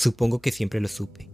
Supongo que siempre lo supe.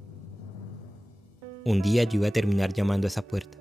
Un día yo iba a terminar llamando a esa puerta.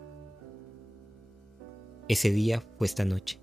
Ese día fue esta noche.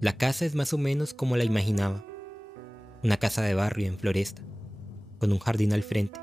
La casa es más o menos como la imaginaba. Una casa de barrio en Floresta, con un jardín al frente.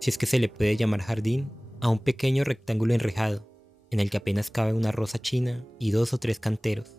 Si es que se le puede llamar jardín a un pequeño rectángulo enrejado, en el que apenas cabe una rosa china y dos o tres canteros,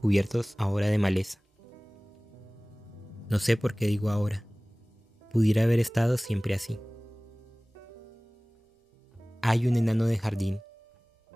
cubiertos ahora de maleza. No sé por qué digo ahora. Pudiera haber estado siempre así. Hay un enano de jardín.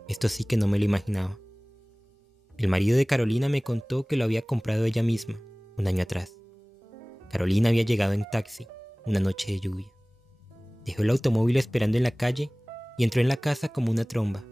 Esto sí que no me lo imaginaba. El marido de Carolina me contó que lo había comprado ella misma, un año atrás. Carolina había llegado en taxi, una noche de lluvia. Dejó el automóvil esperando en la calle y entró en la casa como una tromba.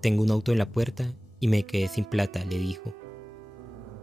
Tengo un auto en la puerta y me quedé sin plata, le dijo.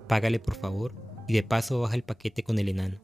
Págale por favor y de paso baja el paquete con el enano.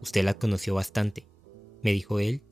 Usted la conoció bastante, me dijo él,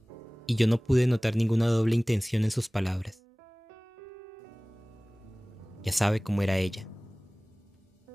y yo no pude notar ninguna doble intención en sus palabras. Ya sabe cómo era ella.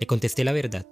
Le contesté la verdad.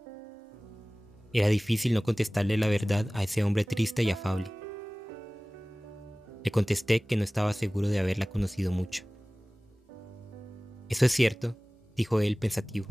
Era difícil no contestarle la verdad a ese hombre triste y afable. Le contesté que no estaba seguro de haberla conocido mucho. Eso es cierto, dijo él pensativo.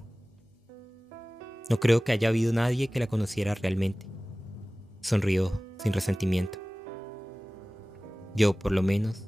No creo que haya habido nadie que la conociera realmente. Sonrió sin resentimiento. Yo, por lo menos,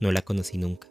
no la conocí nunca.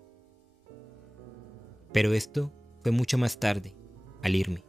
Pero esto fue mucho más tarde, al irme.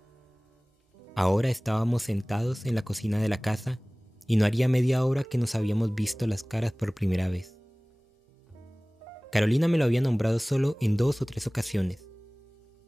Ahora estábamos sentados en la cocina de la casa y no haría media hora que nos habíamos visto las caras por primera vez. Carolina me lo había nombrado solo en dos o tres ocasiones,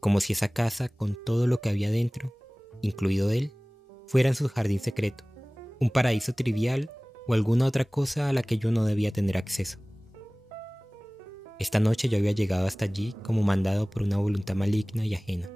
como si esa casa, con todo lo que había dentro, incluido él, fuera en su jardín secreto, un paraíso trivial o alguna otra cosa a la que yo no debía tener acceso. Esta noche yo había llegado hasta allí como mandado por una voluntad maligna y ajena.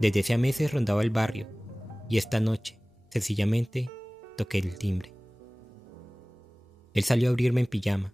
Desde hace meses rondaba el barrio y esta noche, sencillamente, toqué el timbre. Él salió a abrirme en pijama,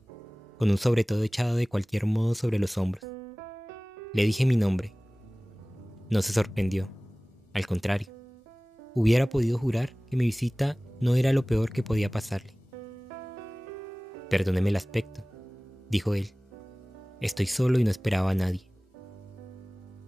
con un sobre todo echado de cualquier modo sobre los hombros. Le dije mi nombre. No se sorprendió. Al contrario, hubiera podido jurar que mi visita no era lo peor que podía pasarle. Perdóneme el aspecto, dijo él. Estoy solo y no esperaba a nadie.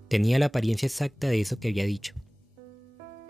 Tenía la apariencia exacta de eso que había dicho.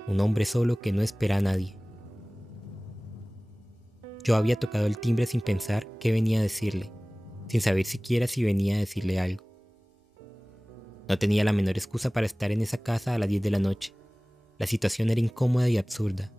Un hombre solo que no espera a nadie. Yo había tocado el timbre sin pensar qué venía a decirle, sin saber siquiera si venía a decirle algo. No tenía la menor excusa para estar en esa casa a las 10 de la noche, la situación era incómoda y absurda,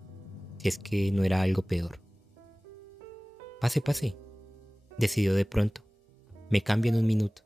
si es que no era algo peor. Pase, pase, decidió de pronto. Me cambio en un minuto.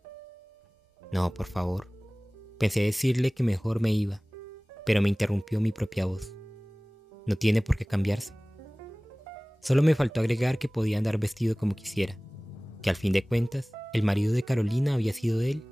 No, por favor. Pensé decirle que mejor me iba, pero me interrumpió mi propia voz. No tiene por qué cambiarse. Solo me faltó agregar que podía andar vestido como quisiera, que al fin de cuentas el marido de Carolina había sido él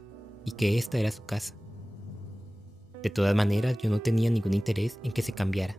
y que esta era su casa. De todas maneras, yo no tenía ningún interés en que se cambiara.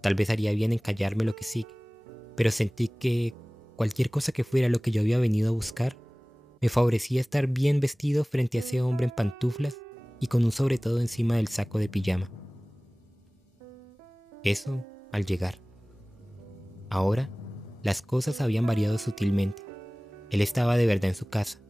Tal vez haría bien en callarme lo que sigue, pero sentí que cualquier cosa que fuera lo que yo había venido a buscar, me favorecía estar bien vestido frente a ese hombre en pantuflas y con un sobre todo encima del saco de pijama. Eso al llegar. Ahora, las cosas habían variado sutilmente. Él estaba de verdad en su casa,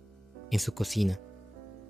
en su cocina,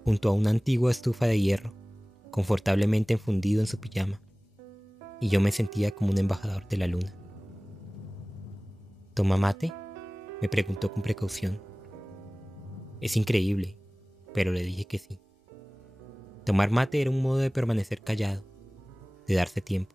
junto a una antigua estufa de hierro, confortablemente enfundido en su pijama, y yo me sentía como un embajador de la luna. ¿Toma mate? me preguntó con precaución. Es increíble, pero le dije que sí. Tomar mate era un modo de permanecer callado, de darse tiempo.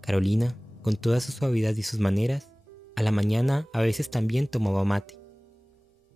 Carolina, con toda su suavidad y sus maneras, a la mañana a veces también tomaba mate.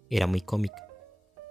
Era muy cómica.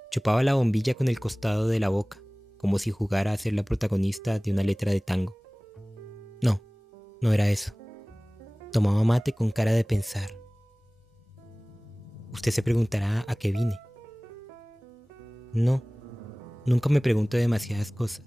Chupaba la bombilla con el costado de la boca como si jugara a ser la protagonista de una letra de tango. No, no era eso. Tomaba mate con cara de pensar. Usted se preguntará a qué vine. No, nunca me pregunto demasiadas cosas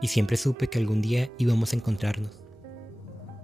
y siempre supe que algún día íbamos a encontrarnos.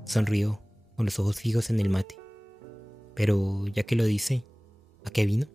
Sonrió con los ojos fijos en el mate. Pero ya que lo dice, ¿a qué vino?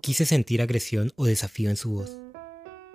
Quise sentir agresión o desafío en su voz.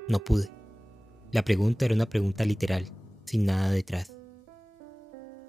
No pude. La pregunta era una pregunta literal, sin nada detrás.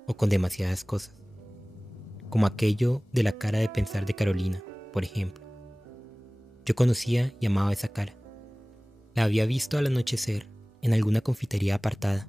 O con demasiadas cosas. Como aquello de la cara de pensar de Carolina, por ejemplo. Yo conocía y amaba esa cara. La había visto al anochecer en alguna confitería apartada,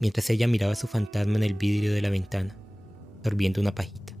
mientras ella miraba a su fantasma en el vidrio de la ventana, sorbiendo una pajita.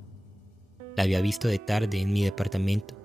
La había visto de tarde en mi departamento,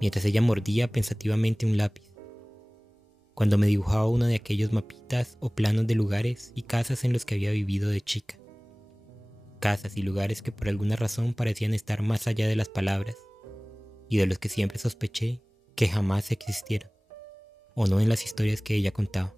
mientras ella mordía pensativamente un lápiz. Cuando me dibujaba uno de aquellos mapitas o planos de lugares y casas en los que había vivido de chica. Casas y lugares que por alguna razón parecían estar más allá de las palabras y de los que siempre sospeché que jamás existieron, o no en las historias que ella contaba.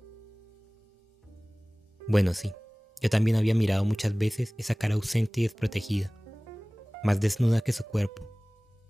Bueno, sí, yo también había mirado muchas veces esa cara ausente y desprotegida, más desnuda que su cuerpo,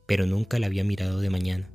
pero nunca la había mirado de mañana,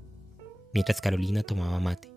mientras Carolina tomaba mate.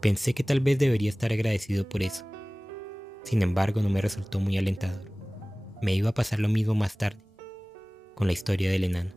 Pensé que tal vez debería estar agradecido por eso. Sin embargo, no me resultó muy alentador. Me iba a pasar lo mismo más tarde, con la historia del enano.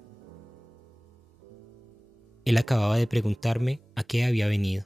Él acababa de preguntarme a qué había venido.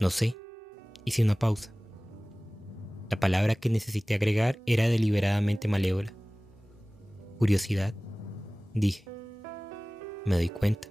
No sé, hice una pausa. La palabra que necesité agregar era deliberadamente malévola. Curiosidad, dije. Me doy cuenta,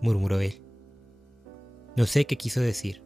murmuró él. No sé qué quiso decir,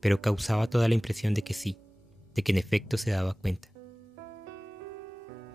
pero causaba toda la impresión de que sí, de que en efecto se daba cuenta.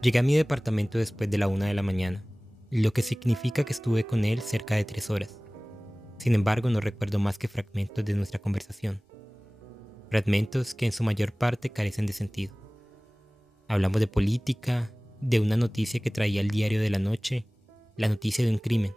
Llegué a mi departamento después de la una de la mañana, lo que significa que estuve con él cerca de tres horas. Sin embargo, no recuerdo más que fragmentos de nuestra conversación. Fragmentos que en su mayor parte carecen de sentido. Hablamos de política, de una noticia que traía el diario de la noche, la noticia de un crimen.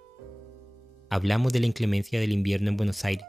Hablamos de la inclemencia del invierno en Buenos Aires.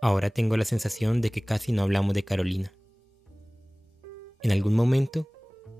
Ahora tengo la sensación de que casi no hablamos de Carolina. En algún momento,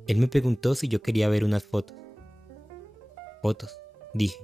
él me preguntó si yo quería ver unas fotos. Fotos, dije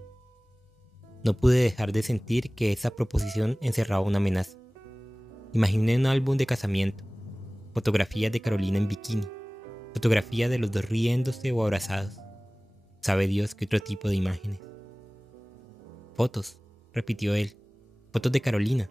no pude dejar de sentir que esa proposición encerraba una amenaza. Imaginé un álbum de casamiento, fotografías de Carolina en bikini, fotografías de los dos riéndose o abrazados. Sabe Dios qué otro tipo de imágenes. Fotos, repitió él, fotos de Carolina.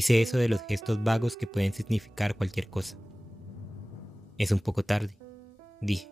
Hice eso de los gestos vagos que pueden significar cualquier cosa. Es un poco tarde, dije.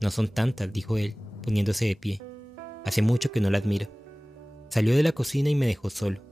No son tantas, dijo él, poniéndose de pie. Hace mucho que no la admiro. Salió de la cocina y me dejó solo.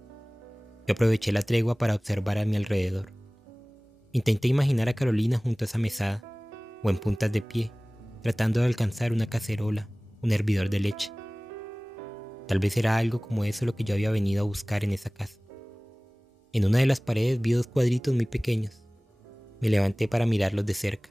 Yo aproveché la tregua para observar a mi alrededor. Intenté imaginar a Carolina junto a esa mesada, o en puntas de pie, tratando de alcanzar una cacerola, un hervidor de leche. Tal vez era algo como eso lo que yo había venido a buscar en esa casa. En una de las paredes vi dos cuadritos muy pequeños. Me levanté para mirarlos de cerca.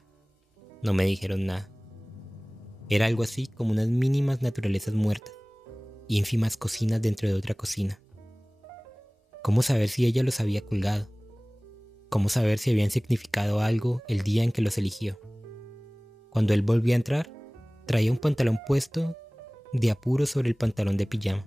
No me dijeron nada. Era algo así como unas mínimas naturalezas muertas, ínfimas cocinas dentro de otra cocina. ¿Cómo saber si ella los había colgado? ¿Cómo saber si habían significado algo el día en que los eligió? Cuando él volvió a entrar, traía un pantalón puesto de apuro sobre el pantalón de pijama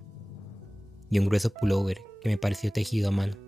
y un grueso pullover que me pareció tejido a mano.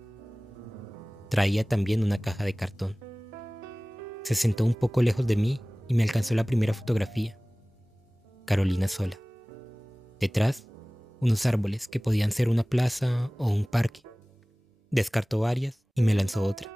Traía también una caja de cartón. Se sentó un poco lejos de mí y me alcanzó la primera fotografía. Carolina sola. Detrás, unos árboles que podían ser una plaza o un parque. Descartó varias y me lanzó otra.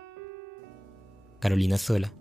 Carolina sola,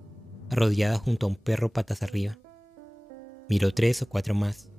arrodillada junto a un perro patas arriba. Miró tres o cuatro más,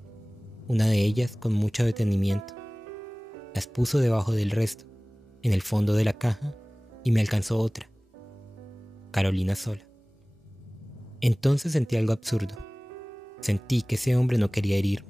una de ellas con mucho detenimiento. Las puso debajo del resto, en el fondo de la caja, y me alcanzó otra. Carolina sola. Entonces sentí algo absurdo. Sentí que ese hombre no quería herirme.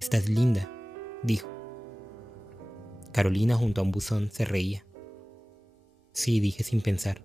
Estás linda, dijo. Carolina junto a un buzón se reía. Sí, dije sin pensar.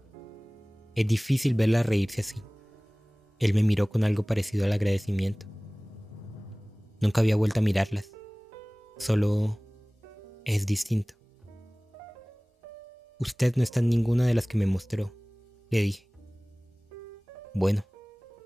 Es difícil verla reírse así. Él me miró con algo parecido al agradecimiento. Nunca había vuelto a mirarlas. Solo es distinto. Usted no está en ninguna de las que me mostró, le dije. Bueno,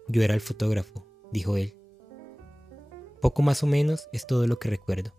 yo era el fotógrafo, dijo él. Poco más o menos es todo lo que recuerdo,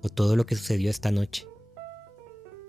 o todo lo que sucedió esta noche.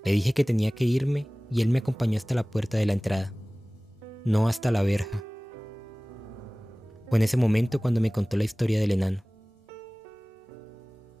Le dije que tenía que irme y él me acompañó hasta la puerta de la entrada, no hasta la verja. Fue en ese momento cuando me contó la historia del enano.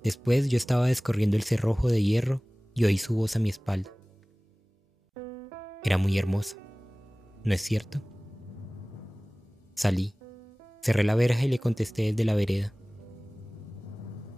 Después yo estaba descorriendo el cerrojo de hierro y oí su voz a mi espalda. Era muy hermosa, ¿no es cierto? Salí, cerré la verja y le contesté desde la vereda.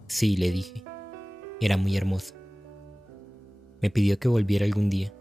Sí, le dije, era muy hermosa. Me pidió que volviera algún día.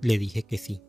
Le dije que sí.